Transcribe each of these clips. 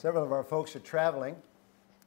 several of our folks are traveling,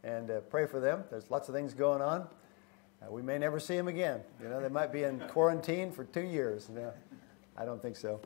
and uh, pray for them. There's lots of things going on. Uh, we may never see them again. You know, they might be in quarantine for two years. No, I don't think so.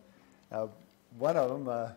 Uh, one of them, uh,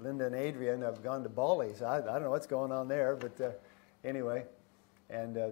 Linda and Adrian, have gone to Bali, so I, I don't know what's going on there, but uh, anyway. And uh,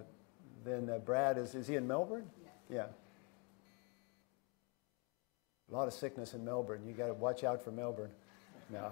then Brad, is, is he in Melbourne? Yeah. A lot of sickness in Melbourne. You got to watch out for Melbourne. No.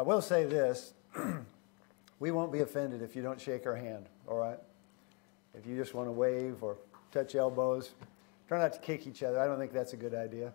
I will say this we won't be offended if you don't shake our hand, all right? If you just want to wave or touch elbows, try not to kick each other. I don't think that's a good idea.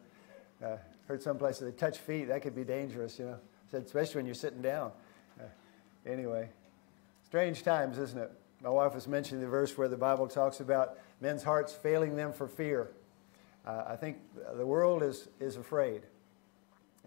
Uh, heard some places they touch feet, that could be dangerous, you know, especially when you're sitting down. Uh, anyway, strange times, isn't it? My wife was mentioning the verse where the Bible talks about men's hearts failing them for fear. Uh, I think the world is, is afraid.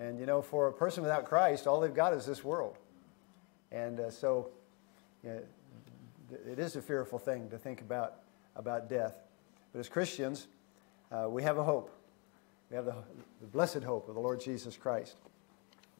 And, you know, for a person without Christ, all they've got is this world. And uh, so you know, it is a fearful thing to think about, about death. But as Christians, uh, we have a hope. We have the, the, blessed hope of the Lord Jesus Christ.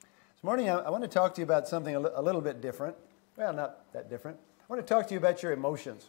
This morning, I, I want to talk to you about something a, li- a little bit different. Well, not that different. I want to talk to you about your emotions.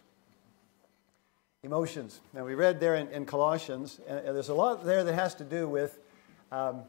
Emotions. Now, we read there in, in Colossians, and, there's a lot there that has to do with um,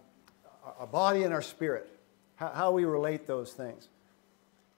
our body and our spirit, how, how we relate those things.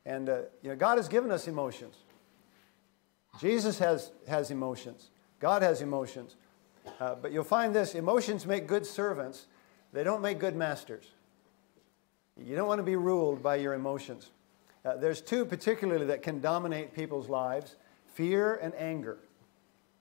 And uh, you know, God has given us emotions. Jesus has, has emotions. God has emotions. Uh, but you'll find this emotions make good servants, they don't make good masters. You don't want to be ruled by your emotions. Uh, there's two particularly that can dominate people's lives fear and anger.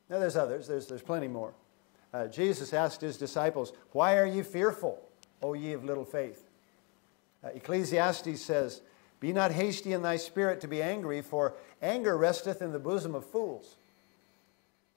Now, there's others, there's, there's plenty more. Uh, Jesus asked his disciples, Why are you fearful? O ye of little faith. Uh, Ecclesiastes says, Be not hasty in thy spirit to be angry, for anger resteth in the bosom of fools.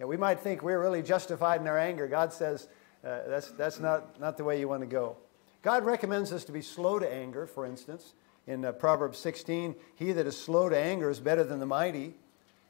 Yeah, we might think we're really justified in our anger. God says uh, that's, that's not, not the way you want to go. God recommends us to be slow to anger, for instance. In uh, Proverbs 16, he that is slow to anger is better than the mighty.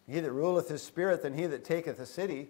He that ruleth his spirit than he that taketh a city.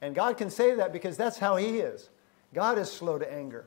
And God can say that because that's how he is. God is slow to anger.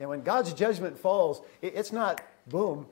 And when God's judgment falls, it's not boom,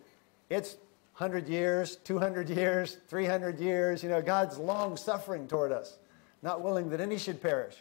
it's 100 years, 200 years, 300 years. You know, God's long suffering toward us, not willing that any should perish.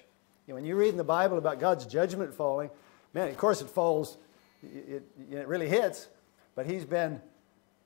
You know, when you read in the Bible about God's judgment falling, man, of course it falls, it, it, it really hits, but He's been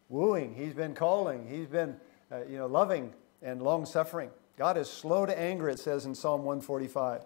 wooing, He's been calling, He's been, uh, you know, loving and long suffering. God is slow to anger, it says in Psalm 145.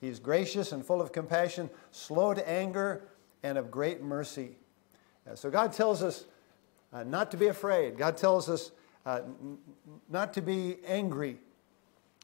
He's gracious and full of compassion, slow to anger, and of great mercy. Uh, so God tells us uh, not to be afraid. God tells us uh, not to be angry.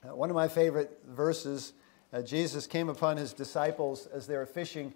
Uh, one of my favorite verses uh, Jesus came upon his disciples as they were fishing,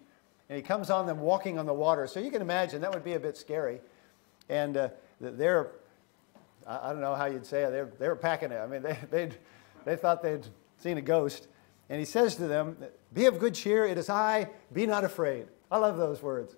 and he comes on them walking on the water. So you can imagine that would be a bit scary. And uh, they're, I don't know how you'd say it, they're, they were packing it. I mean, they, they they thought they'd seen a ghost. And he says to them, Be of good cheer, it is I, be not afraid. I love those words.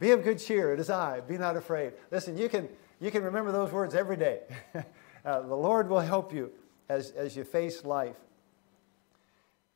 Be of good cheer, it is I, be not afraid. Listen, you can, you can remember those words every day. uh, the Lord will help you as, as you face life.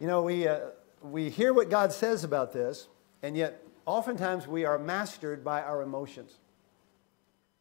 You know, we, uh, we hear what God says about this, and yet oftentimes we are mastered by our emotions.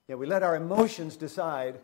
Yeah, we let our emotions decide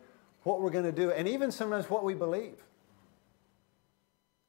what we're going to do, and even sometimes what we believe.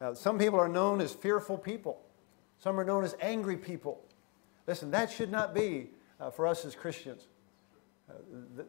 Now, some people are known as fearful people. Some are known as angry people. Listen, that should not be uh, for us as Christians. Uh,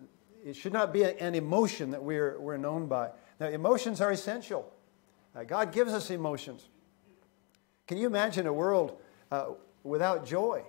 it should not be a, an emotion that we're, we're known by. Now, emotions are essential. Uh, God gives us emotions. Can you imagine a world uh, without joy?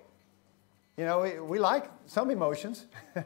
You know, we, we like some emotions.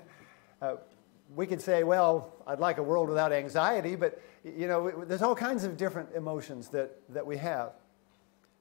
Uh, we could say, well, I'd like a world without anxiety, but, you know, there's all kinds of different emotions that, that we have.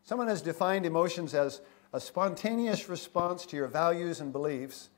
Someone has defined emotions as a spontaneous response to your values and beliefs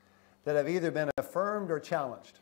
that have either been affirmed or challenged.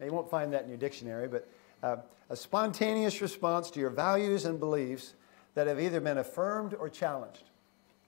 Now, you won't find that in your dictionary, but uh, a spontaneous response to your values and beliefs that have either been affirmed or challenged.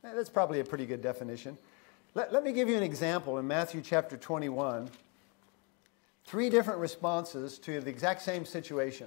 Now, that's probably a pretty good definition. Let, let me give you an example in Matthew chapter 21. Three different responses to the exact same situation.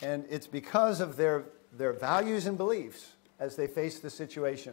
And it's because of their, their values and beliefs as they face the situation.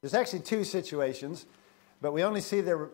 There's actually two situations, but we only see their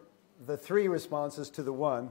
the three responses to the one.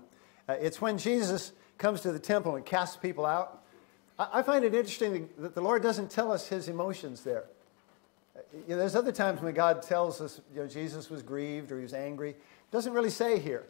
Uh, it's when Jesus comes to the temple and casts people out. I, I find it interesting that the Lord doesn't tell us his emotions there. Uh, you know, there's other times when God tells us, you know, Jesus was grieved or he was angry. It doesn't really say here.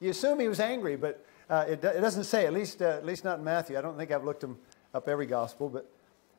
You assume he was angry, but uh, it, it, doesn't say, at least, uh, at least not in Matthew. I don't think I've looked him up every gospel, but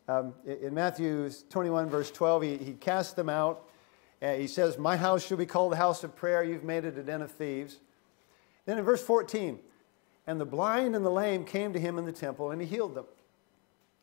um, in Matthew 21, verse 12, he, he casts them out. He says, My house shall be called the house of prayer. You've made it a den of thieves. Then in verse 14, and the blind and the lame came to him in the temple, and he healed them.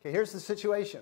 Okay, here's the situation.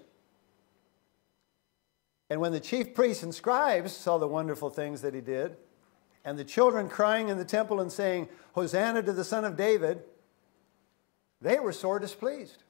And when the chief priests and scribes saw the wonderful things that he did, and the children crying in the temple and saying, Hosanna to the Son of David, they were sore displeased.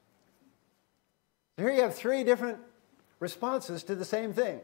Here you have three different responses to the same thing.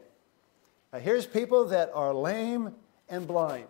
Now, here's people that are lame and blind.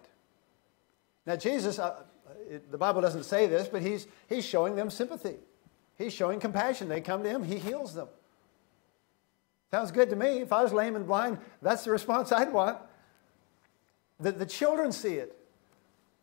Now, Jesus, uh, it, the Bible doesn't say this, but he's, he's showing them sympathy. He's showing compassion. They come to him, he heals them. Sounds good to me. If I was lame and blind, that's the response I'd want. The, the children see it.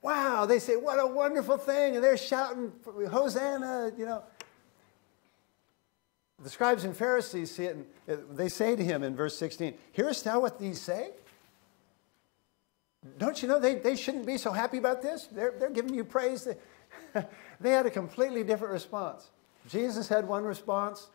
Wow, they say, what a wonderful thing. And they're shouting, Hosanna, you know the scribes and Pharisees see it, and uh, they say to him in verse 16, Hearest thou what these say? Don't you know they, they shouldn't be so happy about this? They're, they're giving you praise. They, they had a completely different response. Jesus had one response,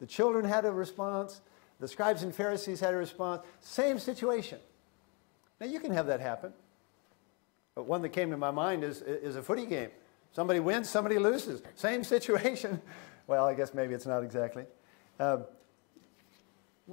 the children had a response, the scribes and Pharisees had a response. Same situation. Now, you can have that happen. But one that came to my mind is, is a footy game. Somebody wins, somebody loses. Same situation. Well, I guess maybe it's not exactly. Uh,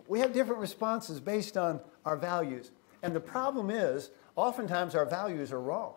we have different responses based on our values. And the problem is, oftentimes our values are wrong.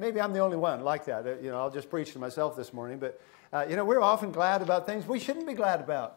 Maybe I'm the only one like that. Uh, you know, I'll just preach to myself this morning. But, uh, you know, we're often glad about things we shouldn't be glad about.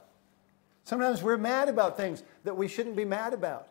Sometimes we're mad about things that we shouldn't be mad about.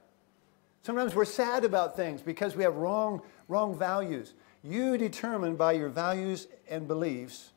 Sometimes we're sad about things because we have wrong, wrong values. You determine by your values and beliefs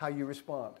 how you respond.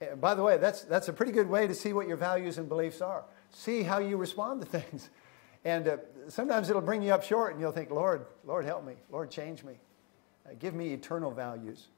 And by the way, that's, that's a pretty good way to see what your values and beliefs are. See how you respond to things. And uh, sometimes it'll bring you up short, and you'll think, Lord, Lord, help me. Lord, change me. Uh, give me eternal values.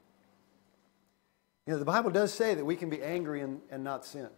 You know, the Bible does say that we can be angry and, and not sin.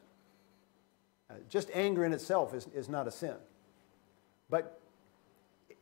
Uh, just anger in itself is, is not a sin. But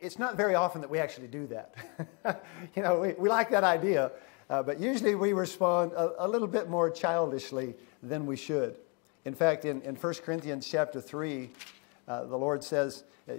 it's not very often that we actually do that. you know, we, we like that idea, uh, but usually we respond a, a, little bit more childishly than we should. In fact, in, in 1 Corinthians chapter 3, uh, the Lord says, uh,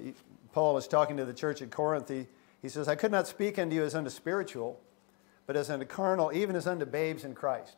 Paul is talking to the church at Corinth. He, he says, I could not speak unto you as unto spiritual, but as unto carnal, even as unto babes in Christ.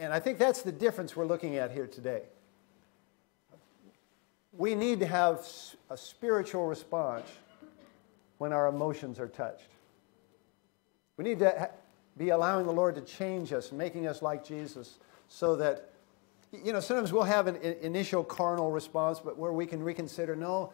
And I think that's the difference we're looking at here today. We need to have a spiritual response when our emotions are touched. We need to be allowing the Lord to change us, making us like Jesus, so that, you know, sometimes we'll have an initial carnal response, but where we can reconsider, no,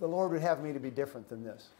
the Lord would have me to be different than this.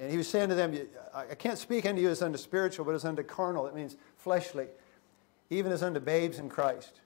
And he was saying to them, I can't speak unto you as unto spiritual, but as unto carnal. It means fleshly, even as unto babes in Christ.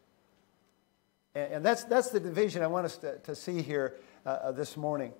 And, that's, that's the division I want us to, to see here uh, uh this morning.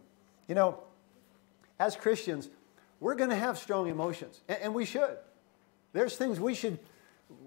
You know, as Christians, we're going to have strong emotions, and, and, we should. There's things we should,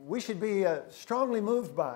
we should be uh, strongly moved by.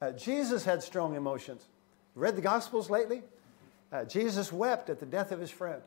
Uh, Jesus had strong emotions. Read the Gospels lately? Uh, Jesus wept at the death of his friend.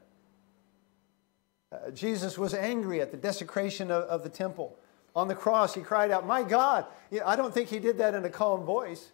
Uh, Jesus was angry at the desecration of, of, the temple. On the cross, he cried out, My God! You know, I don't think he did that in a calm voice.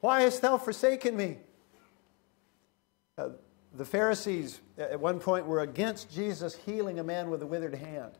Why hast thou forsaken me? Uh, the Pharisees at one point were against Jesus healing a man with a withered hand.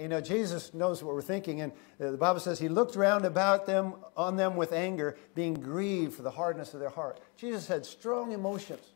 You know, Jesus knows what we're thinking, and the Bible says he looked round about them on them with anger, being grieved for the hardness of their heart. Jesus had strong emotions.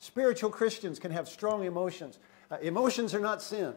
Spiritual Christians can have strong emotions. Uh, emotions are not sin,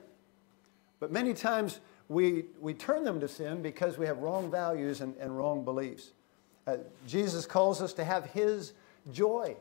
but many times we, we turn them to sin because we have wrong values and, and wrong beliefs. Uh, Jesus calls us to have his joy.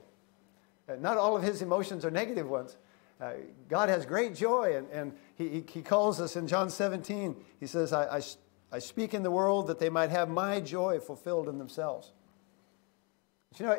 Uh, not all of his emotions are negative ones. Uh, God has great joy, and, and he, he calls us in John 17, he says, I, I, I speak in the world that they might have my joy fulfilled in themselves. But you know,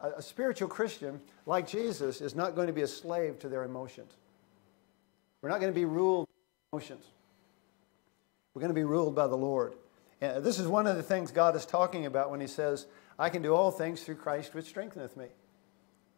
a, a spiritual Christian, like Jesus, is not going to be a slave to their emotions. We're not going to be ruled by emotions. We're going to be ruled by the Lord. And this is one of the things God is talking about when he says, I can do all things through Christ which strengtheneth me.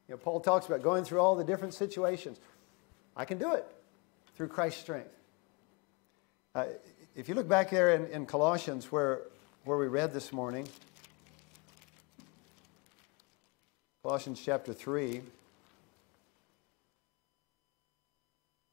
You know, Paul talks about going through all the different situations. I can do it through Christ's strength. Uh, if you look back there in, in Colossians where, where we read this morning, Colossians chapter 3,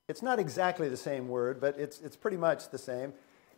it's not exactly the same word, but it's, it's pretty much the same.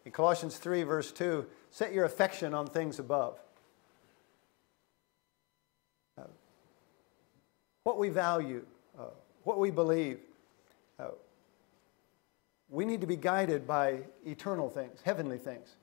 In Colossians 3, verse 2, set your affection on things above. Uh, what we value, uh, what we believe, uh, we need to be guided by eternal things, heavenly things.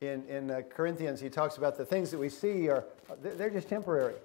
In, in uh, Corinthians, he talks about the things that we see are they're just temporary.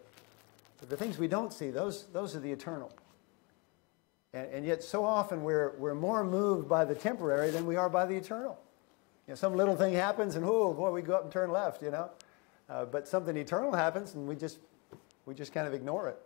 But the things we don't see, those, those are the eternal. And, and yet, so often we're, we're more moved by the temporary than we are by the eternal. You know, some little thing happens, and oh boy, we go up and turn left, you know. Uh, but something eternal happens, and we just we just kind of ignore it.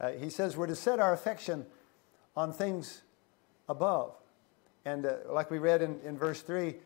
Uh, he says we're to set our affection on things above, and uh, like we read in, in verse three,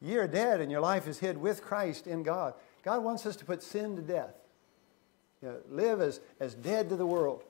you're dead, and your life is hid with Christ in God. God wants us to put sin to death. You know, live as, as dead to the world.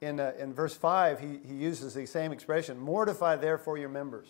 In, uh, in verse 5, he, he uses the same expression mortify therefore your members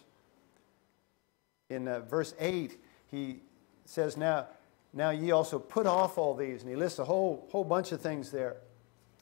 in uh, verse 8, he says, now, now ye also put off all these. And he lists a whole, whole bunch of things there.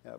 Uh,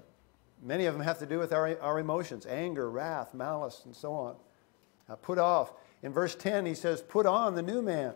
many of them have to do with our, our emotions anger, wrath, malice, and so on. Uh, put off. In verse 10, he says, put on the new man.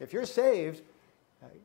If you're saved,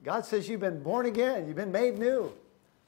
God says you've been born again, you've been made new.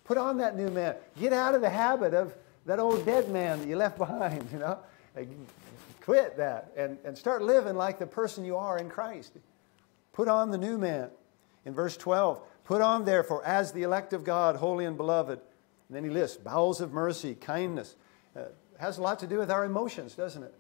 Put on that new man. Get out of the habit of that old dead man that you left behind, you know. Quit that and, and start living like the person you are in Christ. Put on the new man. In verse 12, put on therefore as the elect of God, holy and beloved. And then he lists bowels of mercy, kindness. Uh, has a lot to do with our emotions, doesn't it?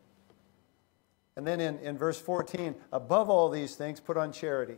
And then in, in verse 14, above all these things, put on charity.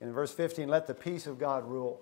And In verse 15, let the peace of God rule.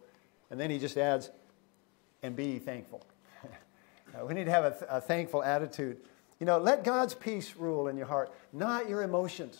And then he just adds, and be thankful. uh, we need to have a, th- a thankful attitude. You know, let God's peace rule in your heart, not your emotions.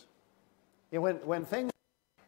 You know, when, when things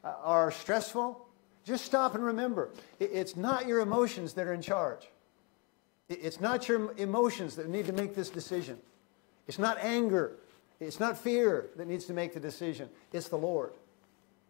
are stressful, just stop and remember it's not your emotions that are in charge. It's not your emotions that need to make this decision. It's not anger. It's not fear that needs to make the decision. It's the Lord.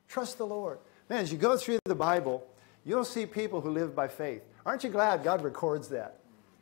Trust the Lord. Man, as you go through the Bible, you'll see people who live by faith. Aren't you glad God records that?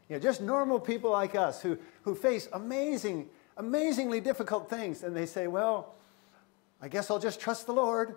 You know, just normal people like us who, who face amazing, amazingly difficult things, and they say, Well, I guess I'll just trust the Lord.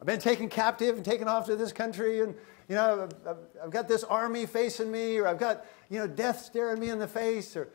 I've been taken captive and taken off to this country, and you know, I've, I've got this army facing me, or I've got you know death staring me in the face, or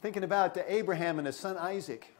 thinking about Abraham and his son Isaac.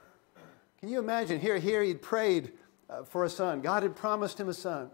Can you imagine? Here, here he'd prayed uh, for a son. God had promised him a son.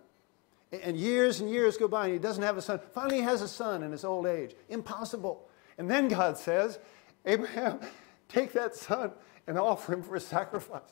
And years and years go by and he doesn't have a son. Finally, he has a son in his old age. Impossible. And then God says, Abraham, take that son and offer him for a sacrifice.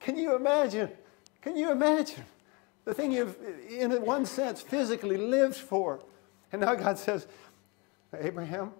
Can you imagine? Can you imagine? The thing you've, in one sense, physically lived for. And now God says, Abraham,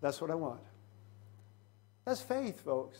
that's what I want. That's faith, folks.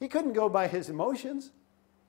He couldn't go by his emotions,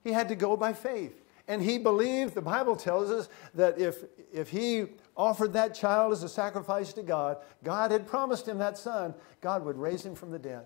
he had to go by faith. And he believed, the Bible tells us, that if, if he offered that child as a sacrifice to God, God had promised him that son, God would raise him from the dead.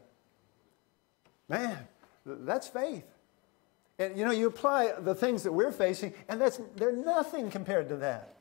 Man, that's faith. And you know, you apply the things that we're facing, and that's they're nothing compared to that.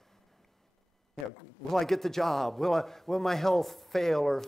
You know, will I get the job? Will, I, will my health fail? Or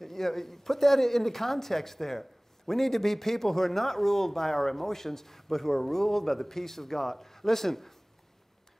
you know, put that into context there. We need to be people who are not ruled by our emotions, but who are ruled by the peace of God. Listen,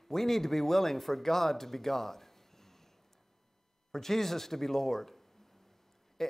we need to be willing for God to be God, for Jesus to be Lord.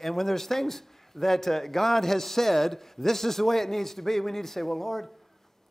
And when there's things that uh, God has said, this is the way it needs to be, we need to say, Well, Lord,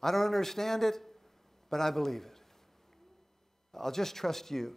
I don't understand it, but I believe it. I'll just trust you.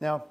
Now,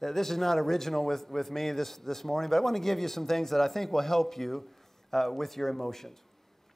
this is not original with, with me this, this morning, but I want to give you some things that I think will help you uh, with your emotions.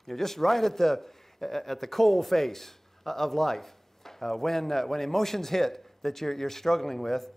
You're just right at the, at the cold face of life. Uh, when, uh, when emotions hit that you're, you're struggling with,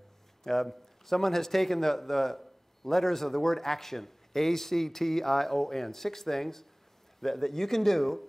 Um, someone has taken the, the letters of the word action, A C T I O N, six things that, that you can do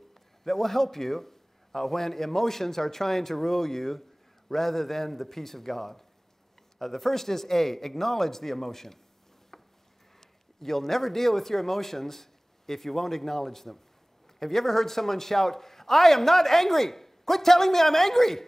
that will help you uh, when emotions are trying to rule you rather than the peace of God. Uh, the first is A, acknowledge the emotion. You'll never deal with your emotions if you won't acknowledge them. Have you ever heard someone shout, I am not angry? Quit telling me I'm angry.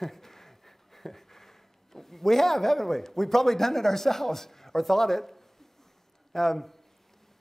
we have, haven't we? We've probably done it ourselves or thought it. Um,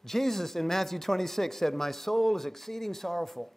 Jesus in Matthew 26 said, My soul is exceeding sorrowful,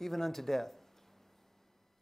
even unto death.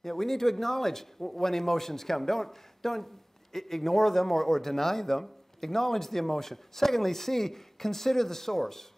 Know, we need to acknowledge when emotions come. Don't, don't ignore them or, or deny them. Acknowledge the emotion. Secondly, C, consider the source.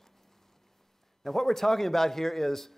Now, what we're talking about here is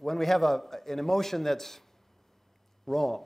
when we have a, an emotion that's wrong,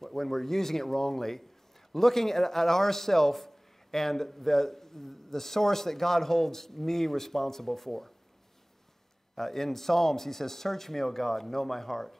when we're using it wrongly, looking at, at ourself and the, the source that God holds me responsible for. Uh, in Psalms, he says, Search me, O God, know my heart.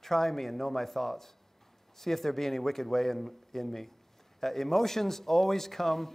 Try me and know my thoughts. See if there be any wicked way in, in me. Uh, emotions always come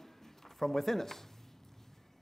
from within us.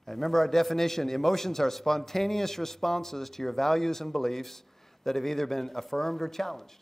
Remember our definition emotions are spontaneous responses to your values and beliefs that have either been affirmed or challenged.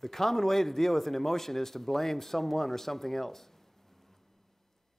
The common way to deal with an emotion is to blame someone or something else.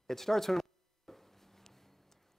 It starts with,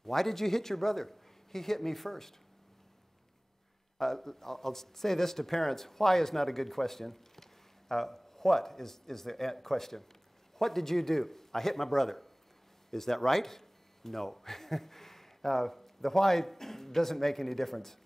why did you hit your brother? He hit me first. Uh, I'll, say this to parents why is not a good question. Uh, what is, is the question? What did you do? I hit my brother. Is that right? No. uh, the why doesn't make any difference.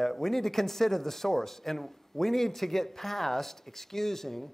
Uh, we need to consider the source, and we need to get past excusing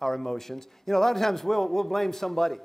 our emotions. You know, a lot of times we'll, we'll blame somebody.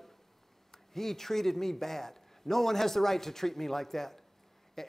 He treated me bad. No one has the right to treat me like that.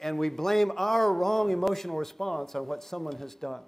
And we blame our wrong emotional response on what someone has done.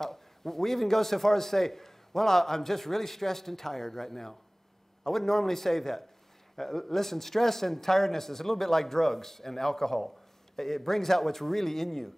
Uh, we even go so far as to say, Well, I'm just really stressed and tired right now. I wouldn't normally say that. Uh, listen, stress and tiredness is a little bit like drugs and alcohol. It brings out what's really in you.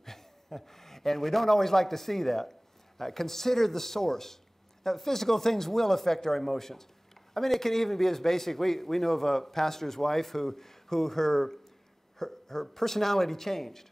and we don't always like to see that. Uh, consider the source. Now, physical things will affect our emotions. I mean, it can even be as basic. We, we know of a pastor's wife who, who her, her, her personality changed.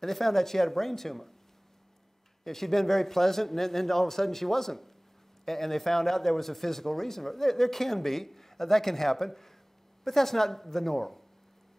And they found out she had a brain tumor. She'd been very pleasant, and then, then, all of a sudden she wasn't. And they found out there was a physical reason. There, there can be, uh, that can happen, but that's not the norm.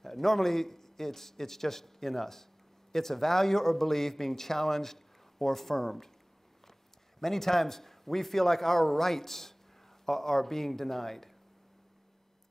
Uh, normally, it's, it's just in us. It's a value or belief being challenged or affirmed. Many times we feel like our rights are, are being denied.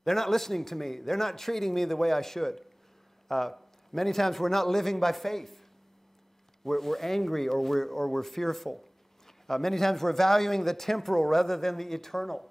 They're not listening to me. They're not treating me the way I should. Uh, many times we're not living by faith. We're, we're angry or we're, or we're fearful. Uh, many times we're valuing the temporal rather than the eternal.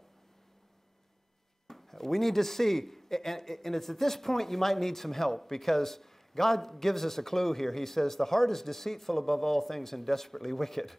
We need to see, and, and it's at this point you might need some help because God gives us a clue here. He says, The heart is deceitful above all things and desperately wicked.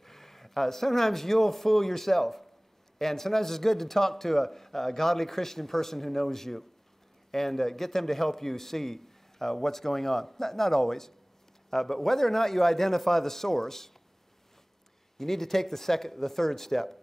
Uh, sometimes you'll fool yourself. And sometimes it's good to talk to a, a godly Christian person who knows you and uh, get them to help you see uh, what's going on. Not, not always. Uh, but whether or not you identify the source, you need to take the, second, the third step.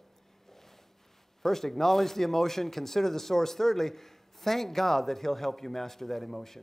First, acknowledge the emotion, consider the source. Thirdly, thank God that He'll help you master that emotion.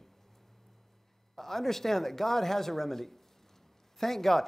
Understand that God has a remedy. Thank God.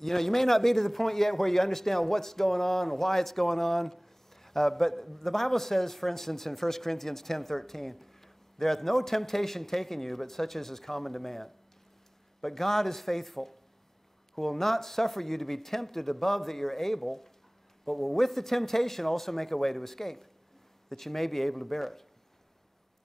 You know, you may not be to the point yet where you understand what's going on and why it's going on. Uh, but the Bible says, for instance, in 1 Corinthians 10 13, there hath no temptation taken you, but such as is common to man. But God is faithful, who will not suffer you to be tempted above that you're able, but will with the temptation also make a way to escape, that you may be able to bear it.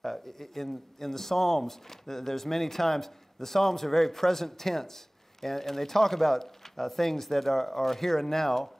Uh, in, in the Psalms, there's many times, the Psalms are very present tense, and, and they talk about uh, things that are, are here and now.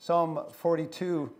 Psalm 42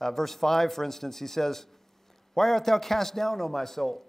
uh, verse 5, for instance, he says, Why art thou cast down, O my soul?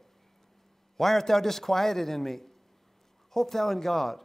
Why art thou disquieted in me? Hope thou in God,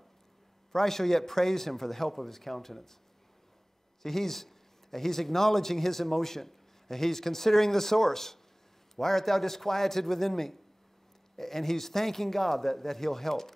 for I shall yet praise him for the help of his countenance. See, he's, he's acknowledging his emotion, he's considering the source. Why art thou disquieted within me? And he's thanking God that, that he'll help.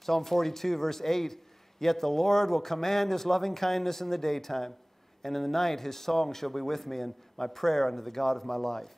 Psalm 42, verse 8 Yet the Lord will command his loving kindness in the daytime and in the night his song shall be with me, and my prayer unto the God of my life.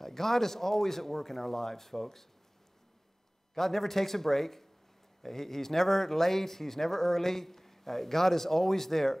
Uh, God is always at work in our lives, folks. God never takes a break. Uh, he, he's never late, he's never early. Uh, God is always there.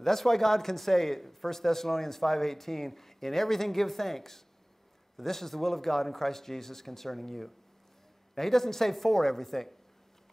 That's why God can say, 1 Thessalonians 5.18, in everything give thanks, for this is the will of God in Christ Jesus concerning you. Now, he doesn't say for everything.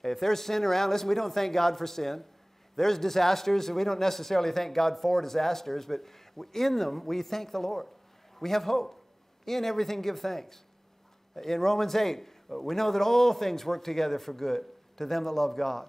If there's sin around, listen, we don't thank God for sin. There's disasters, and we don't necessarily thank God for disasters, but in them we thank the Lord. We have hope. In everything, give thanks. In Romans 8, we know that all things work together for good to them that love God,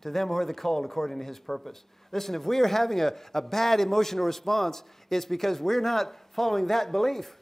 to them who are the called according to his purpose. Listen, if we are having a, a bad emotional response, it's because we're not following that belief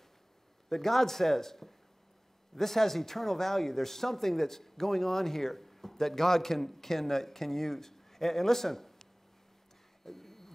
that God says this has eternal value. There's something that's going on here that God can, can, uh, can use. And, and listen,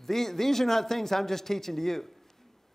the, these are not things I'm just teaching to you.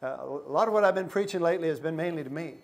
Uh, a lot of what I've been preaching lately has been mainly to me.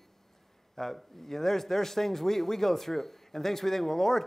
Uh, you know, there's, there's things we, we go through and things we think, well, Lord,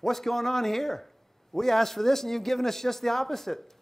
what's going on here? We asked for this and you've given us just the opposite.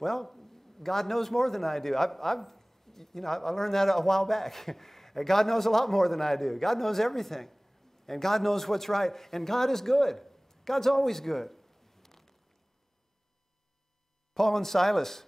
Well, God knows more than I do. I've, I've you know, I learned that a while back. God knows a lot more than I do. God knows everything. And God knows what's right. And God is good. God's always good. Paul and Silas,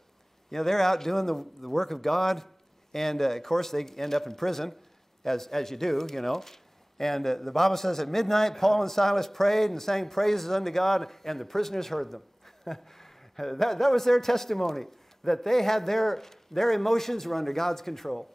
you know, they're out doing the, the work of God. And uh, of course, they end up in prison, as, as you do, you know. And uh, the Bible says at midnight, Paul and Silas prayed and sang praises unto God, and the prisoners heard them. that, that was their testimony, that they had their, their emotions were under God's control.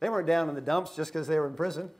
They weren't down in the dumps just because they were in prison.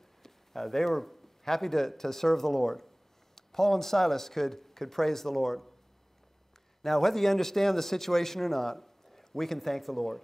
Uh, they were happy to, to serve the Lord. Paul and Silas could, could praise the Lord. Now, whether you understand the situation or not, we can thank the Lord.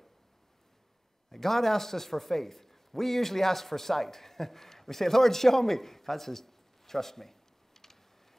God asks us for faith. We usually ask for sight. we say, Lord, show me. God says, trust me.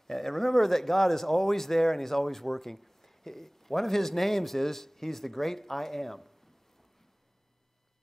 And remember that God is always there and He's always working. One of His names is He's the great I am.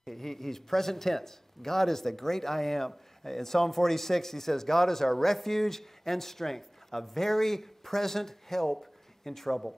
He, he's present tense. God is the great I am. In Psalm 46, he says, God is our refuge and strength, a very present help in trouble.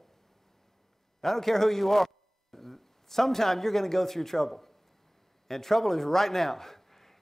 I don't care who you are, sometime you're going to go through trouble. And trouble is right now.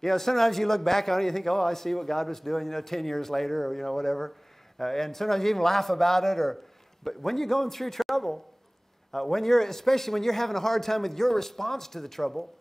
You know, sometimes you look back on it and you think, oh, I see what God was doing, you know, 10 years later or, you know, whatever. Uh, and sometimes you even laugh about it. Or, but when you're going through trouble, uh, when you're, especially when you're having a hard time with your response to the trouble,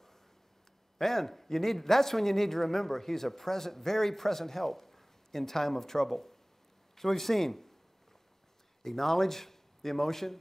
man, you need, that's when you need to remember He's a present, very present help in time of trouble. So we've seen acknowledge the emotion,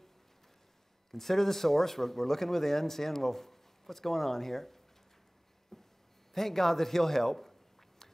consider the source. We're, we're looking within, seeing, well, what's going on here? Thank God that He'll help.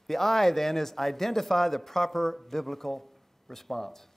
The I then is identify the proper biblical response.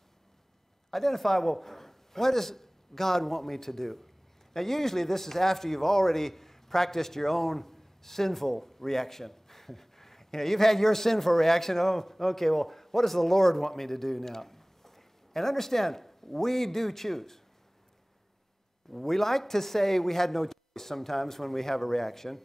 Identify, well, what does God want me to do? Now, usually this is after you've already practiced your own sinful reaction. You know, you've had your sinful reaction. Oh, okay, well, what does the Lord want me to do now? And understand, we do choose. We like to say we had no choice sometimes when we have a reaction.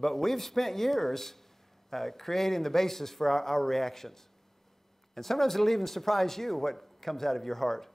But we've spent years uh, creating the basis for our, our reactions. And sometimes it'll even surprise you what comes out of your heart.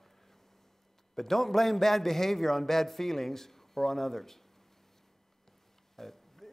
But don't blame bad behavior on bad feelings or on others. Uh,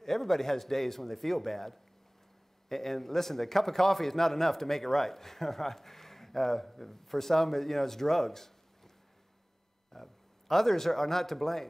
everybody has days when they feel bad. And, listen, the cup of coffee is not enough to make it right. uh, for some, you know, it's drugs. Uh, others are, are not to blame.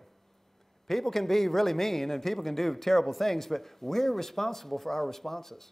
People can be really mean and people can do terrible things, but we're responsible for our responses.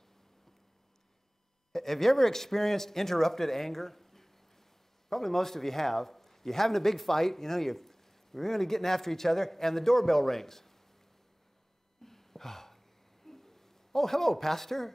Have you ever experienced interrupted anger? Probably most of you have. You're having a big fight, you know, you're really getting after each other, and the doorbell rings. oh, hello, Pastor.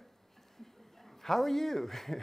How are you? you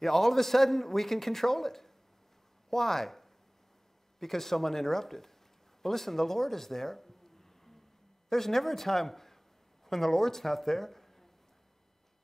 know, all of a sudden, we can control it. Why? Because someone interrupted. Well, listen, the Lord is there. There's never a time when the Lord's not there.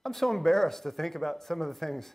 I'm so embarrassed to think about some of the things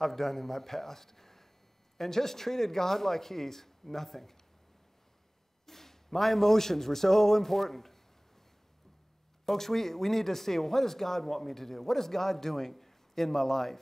I've done in my past and just treated God like He's nothing. My emotions were so important. Folks, we, we need to see what does God want me to do? What is God doing in my life?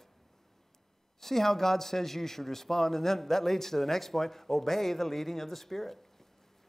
See how God says you should respond. And then that leads to the next point obey the leading of the Spirit.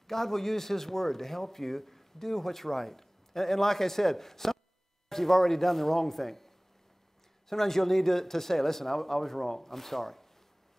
God will use His word to help you do what's right. And, and like I said, sometimes you've already done the wrong thing. Sometimes you'll need to, to say, listen, I, I was wrong. I'm sorry.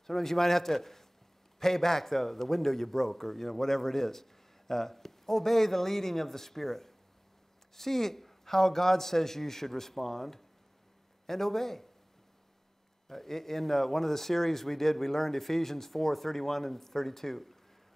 Sometimes you might have to pay back the, the window you broke or you know, whatever it is. Uh, obey the leading of the Spirit. See how God says you should respond and obey. Uh, in uh, one of the series we did, we learned Ephesians 4 31 and 32.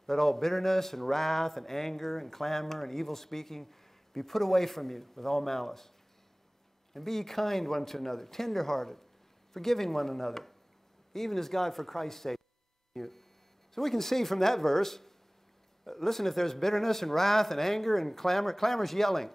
Let all bitterness and wrath and anger and clamor and evil speaking be put away from you with all malice. And be kind one to another, tenderhearted, forgiving one another, even as God for Christ's sake you. So we can see from that verse uh, listen, if there's bitterness and wrath and anger and clamor, clamor's yelling.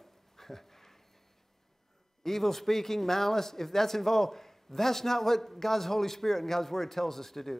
Evil speaking, malice, if that's involved, that's not what God's Holy Spirit and God's Word tells us to do.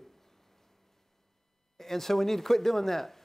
And so we need to quit doing that.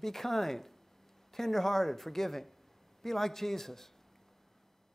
Be kind, tenderhearted, forgiving. Be like Jesus.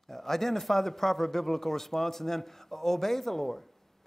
Uh, identify the proper biblical response and then obey the Lord.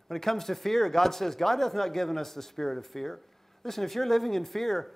When it comes to fear, God says, God hath not given us the spirit of fear. Listen, if you're living in fear,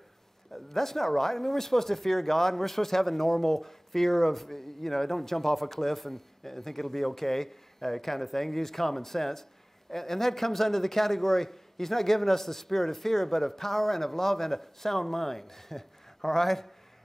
that's not right. I mean, we're supposed to fear God, and we're supposed to have a normal fear of, you know, don't jump off a cliff and, and think it'll be okay uh, kind of thing. Use common sense. And, and that comes under the category, He's not giving us the spirit of fear, but of power and of love and a sound mind. All right?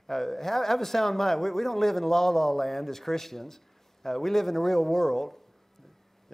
Uh, have, have, a sound mind. We, we, don't live in la la land as Christians. Uh, we live in the real world.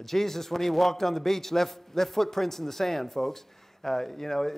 Jesus, when he walked on the beach, left, left footprints in the sand, folks. Uh, you know,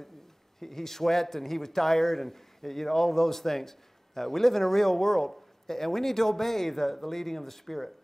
he, he, sweat and he was tired and you know, all those things. Uh, we live in a real world, and we need to obey the, the leading of the Spirit.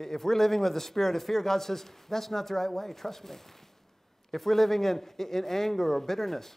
If we're living with the spirit of fear, God says, that's not the right way. Trust me. If we're living in, in anger or bitterness,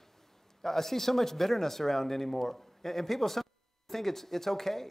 I see so much bitterness around anymore. And, and people sometimes think it's, it's okay.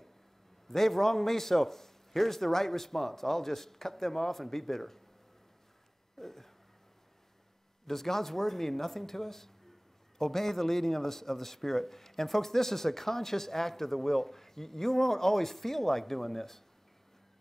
They've wronged me, so here's the right response. I'll just cut them off and be bitter. Does God's word mean nothing to us? Obey the leading of the, of the Spirit. And, folks, this is a conscious act of the will. You, won't always feel like doing this.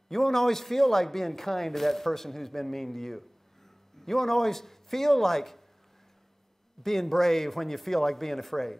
You won't always feel like being kind to that person who's been mean to you. You won't always feel like being brave when you feel like being afraid.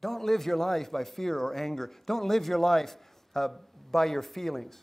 Don't live your life by fear or anger. Don't live your life uh, by your feelings.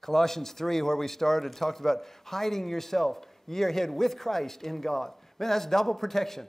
Colossians 3, where we started, talked about hiding yourself. You're hid with Christ in God. Man, that's double protection,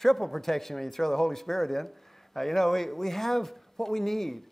triple protection when you throw the Holy Spirit in. Uh, you know, we, we have what we need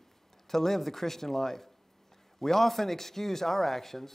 to live the Christian life. We often excuse our actions,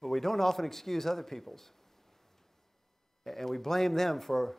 but we don't often excuse other people's. And we blame them for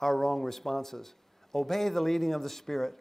our wrong responses. Obey the leading of the Spirit.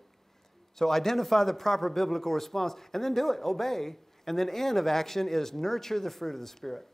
So identify the proper biblical response and then do it. Obey. And then end of action is nurture the fruit of the Spirit.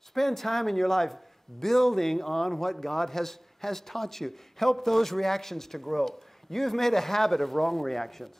Spend time in your life building on what God has, has taught you. Help those reactions to grow. You've made a habit of wrong reactions.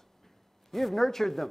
You've nurtured them.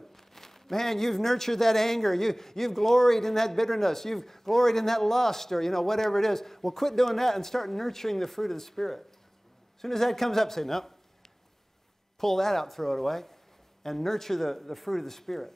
Man, you've nurtured that anger. You, you've gloried in that bitterness. You've gloried in that lust or, you know, whatever it is. Well, quit doing that and start nurturing the fruit of the Spirit. As soon as that comes up, say, no. Pull that out, throw it away, and nurture the, the fruit of the Spirit.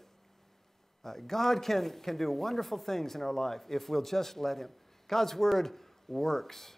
Uh, God can, can do wonderful things in our life if we'll just let Him. God's Word works.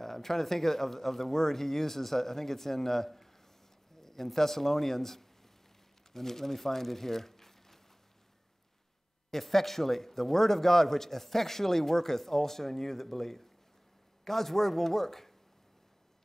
Uh, I'm trying to think of, of, the word He uses. I think it's in, uh, in Thessalonians. Let me, let me find it here. Effectually, the word of God, which effectually worketh also in you that believe. God's word will work.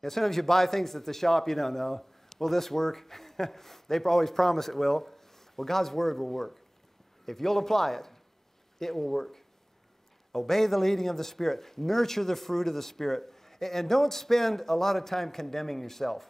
And sometimes you buy things at the shop, you don't know. Will this work? they always promise it will. Well, God's word will work. If you'll apply it, it will work. Obey the leading of the Spirit, nurture the fruit of the Spirit, and don't spend a lot of time condemning yourself.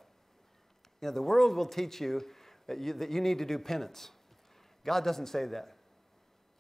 You know, the world will teach you that you, that you need to do penance. God doesn't say that.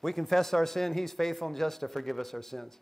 We confess our sin, He's faithful and just to forgive us our sins.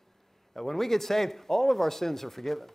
when we get saved, all of our sins are forgiven.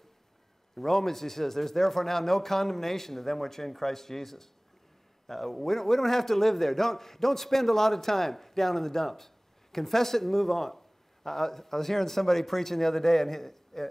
In Romans, he says, There's therefore now no condemnation to them which are in Christ Jesus. Uh, we, don't, we don't have to live there. Don't, don't spend a lot of time down in the dumps. Confess it and move on. I, I was hearing somebody preaching the other day, and, he,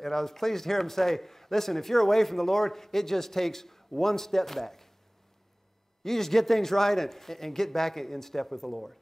and I was pleased to hear him say, Listen, if you're away from the Lord, it just takes one step back. You just get things right and, and get back in step with the Lord.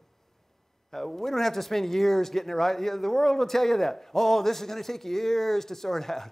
Uh, we don't have to spend years getting it right. The world will tell you that. Oh, this is going to take years to sort out.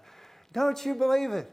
Don't you believe it?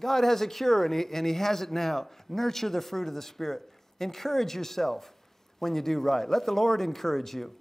God has a cure and he, and he has it now. Nurture the fruit of the Spirit. Encourage yourself when you do right. Let the Lord encourage you.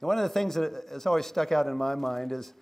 And one of the things that has always stuck out in my mind is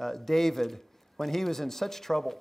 uh, David, when he was in such trouble.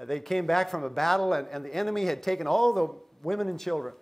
Uh, they came back from a battle, and, and the enemy had taken all the women and children.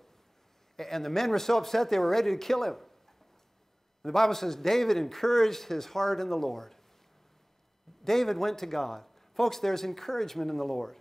And the men were so upset they were ready to kill him. And the Bible says David encouraged his heart in the Lord. David went to God. Folks, there's encouragement in the Lord.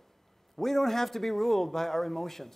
We don't have to be ruled by our emotions.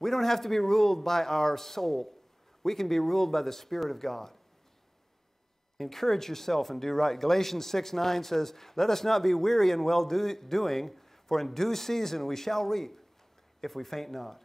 We don't have to be ruled by our soul. We can be ruled by the Spirit of God. Encourage yourself and do right. Galatians 6 9 says, Let us not be weary in well do- doing, for in due season we shall reap if we faint not.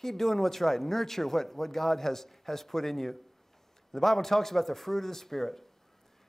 Keep doing what's right. Nurture what, what God has, has put in you. The Bible talks about the fruit of the Spirit.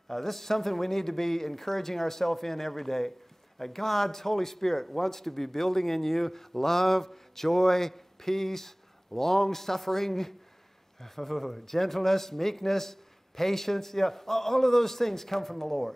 Uh, this is something we need to be encouraging ourselves in every day. Uh, God's Holy Spirit wants to be building in you love, joy, peace, long suffering, gentleness, meekness, patience. Yeah, all of those things come from the Lord.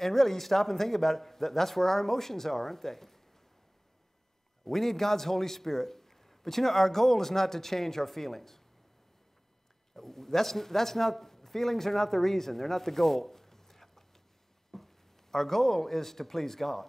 And really, you stop and think about it, that's where our emotions are, aren't they? We need God's Holy Spirit. But you know, our goal is not to change our feelings. That's, that's not, feelings are not the reason, they're not the goal. Our goal is to please God.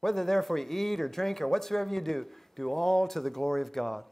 Whether therefore you eat or drink or whatsoever you do, do all to the glory of God.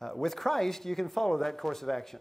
Uh, with Christ, you can follow that course of action.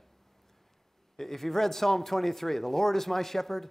If you've read Psalm 23, the Lord is my shepherd,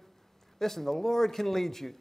listen, the Lord can lead you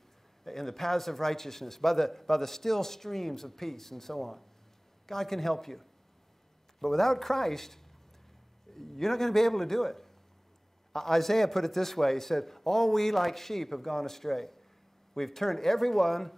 in the paths of righteousness, by the, by the still streams of peace, and so on. God can help you. But without Christ, you're not going to be able to do it. Isaiah put it this way He said, All we like sheep have gone astray. We've turned everyone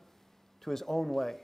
to his own way.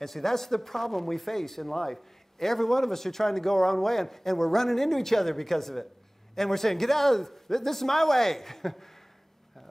And see, that's the problem we face in life. Every one of us are trying to go our own way, and, and we're running into each other because of it. And we're saying, Get out of this, this is my way.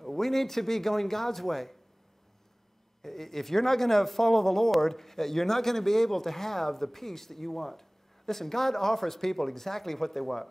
we need to be going God's way. If you're not going to follow the Lord, uh, you're not going to be able to have the peace that you want. Listen, God offers people exactly what they want.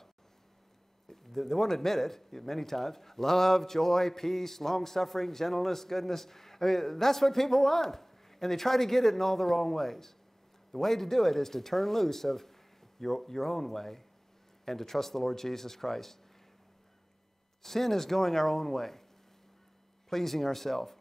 They won't admit it many times. Love, joy, peace, long suffering, gentleness, goodness. I mean, that's what people want. And they try to get it in all the wrong ways. The way to do it is to turn loose of your, your own way and to trust the Lord Jesus Christ. Sin is going our own way, pleasing ourselves.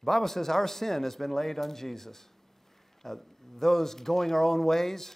The Bible says our sin has been laid on Jesus. Uh, those going our own ways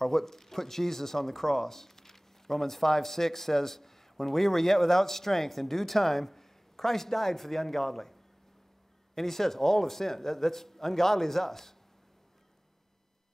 are what put Jesus on the cross. Romans 5 6 says, When we were yet without strength, in due time, Christ died for the ungodly. And he says, All of sin. That, that's ungodly is us.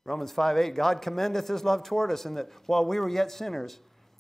Romans 5 8, God commendeth his love toward us, in that while we were yet sinners,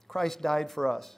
Christ died for us.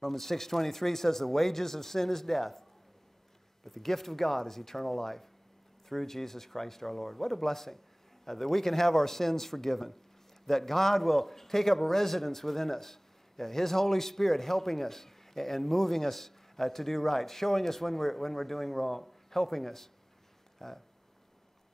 Romans 6 23 says, The wages of sin is death but the gift of God is eternal life through Jesus Christ our Lord. What a blessing uh, that we can have our sins forgiven, that God will take up residence within us, uh, His Holy Spirit helping us and moving us uh, to do right, showing us when we're, when we're doing wrong, helping us.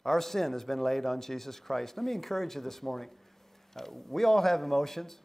Our sin has been laid on Jesus Christ. Let me encourage you this morning. Uh, we all have emotions.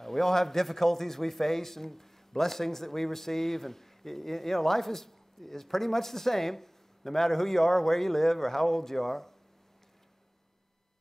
Uh, we all have difficulties we face and blessings that we receive. And, you know, life is is pretty much the same, no matter who you are, where you live, or how old you are.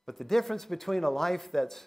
But the difference between a life that's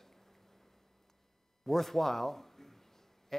worthwhile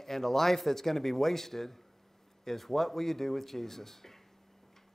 and a life that's going to be wasted is what will you do with Jesus?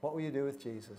What will you do with Jesus?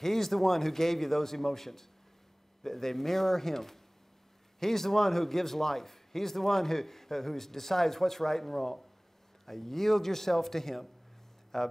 He's the one who gave you those emotions. They mirror him. He's the one who gives life. He's the one who, uh, who decides what's right and wrong. yield yourself to him. Uh,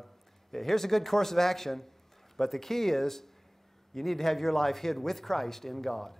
here's a good course of action, but the key is you need to have your life hid with Christ in God.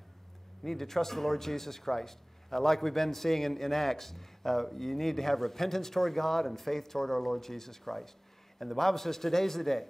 You need to trust the Lord Jesus Christ. Uh, like we've been seeing in, in Acts, uh, you need to have repentance toward God and faith toward our Lord Jesus Christ. And the Bible says today's the day.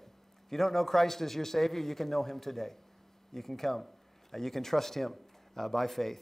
You don't know Christ as your Savior, you can know Him today. You can come. Uh, you can trust Him uh, by faith.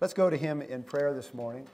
Let's go to Him in prayer this morning.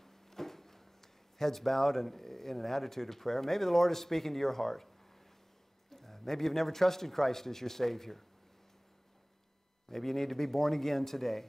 Heads bowed and in an attitude of prayer. Maybe the Lord is speaking to your heart. Maybe you've never trusted Christ as your Savior. Maybe you need to be born again today.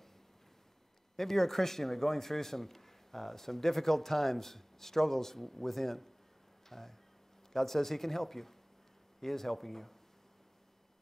Maybe you're a Christian but going through some, uh, some difficult times, struggles within. Uh, God says He can help you. He is helping you.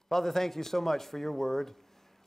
Father, thank you so much for your word.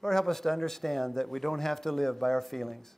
Lord, help us to understand that we don't have to live by our feelings,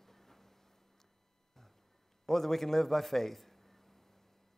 or that we can live by faith.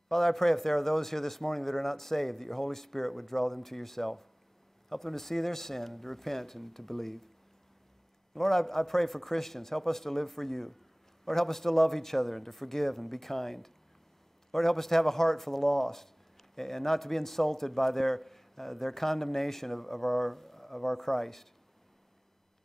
Father, I pray if there are those here this morning that are not saved, that your Holy Spirit would draw them to yourself. Help them to see their sin to repent and to believe. Lord, I, I pray for Christians. Help us to live for you. Lord, help us to love each other and to forgive and be kind. Lord, help us to have a heart for the lost and not to be insulted by their, uh, their condemnation of, of, our, of our Christ.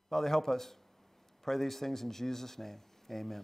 Father, help us. Pray these things in Jesus' name. Amen.